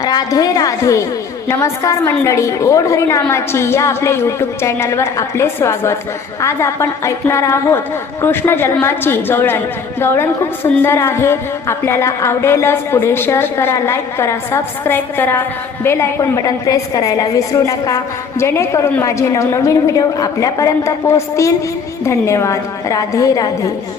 राधे राधे. नमस्कार मंडळी. ओढ हरिनामाची या आपल्या यूट्यूब चॅनलवर आपले स्वागत. आज आपण ऐकणार आहोत कृष्ण जन्माची गवळण. गवळण खूप सुंदर आहे. आपल्याला आवडेलच. पुढे शेअर करा लाईक करा सबस्क्राईब करा. बेल आयकॉन बटन प्रेस करायला विसरू नका. जेणेकरून माझे नवनवीन व्हिडिओ आपल्यापर्यंत पोहोचतील. धन्यवाद. राधे राधे.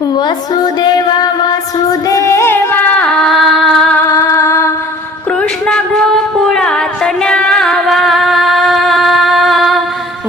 वसुदेवा वसुदेवा.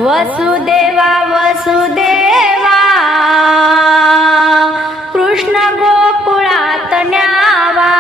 वसुदेवा वसुदेवा कृष्ण गोकुळात न्यावा.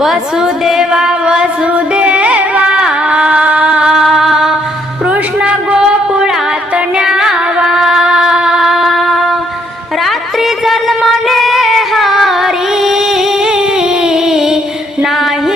वसुदेवा वसुदेवा कृष्ण गोकुळात न्यावा. रात्री जन्मले हरी नाही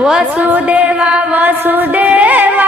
वसुदेवा वसुदेवा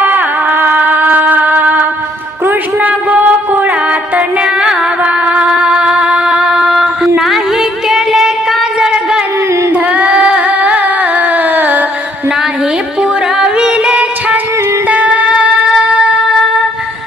कृष्ण गोकुळात न्यावा. नाही केले काजळ गंध नाही पुरविले छंद.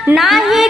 नाही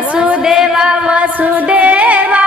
वसुदेवा वसुदेवा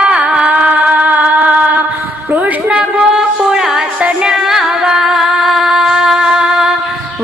कृष्ण गोकुळात न्यावा.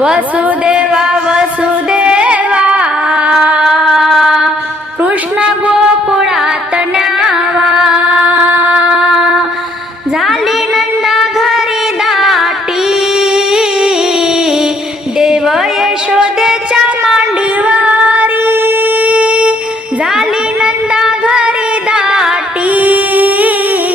वसुदेवा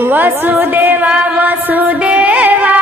वसुदेवा वसुदेवा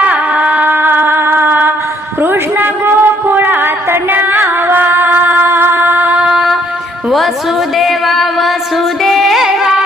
कृष्ण गोकुळात न्यावा. वसुदेवा वसुदेवा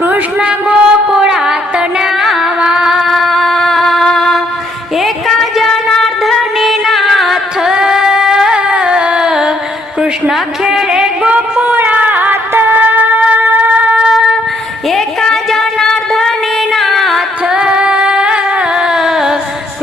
कृष्ण गोकुळात न्यावा. एका जनार्दनी नाथ कृष्ण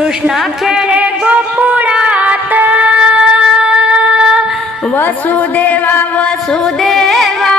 कृष्ण खेळे गोकुळात. वसुदेवा वसुदेवा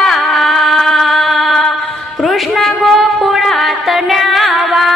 कृष्ण गोकुळात न्यावा.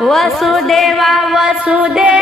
वसुदेवा वसुदेवा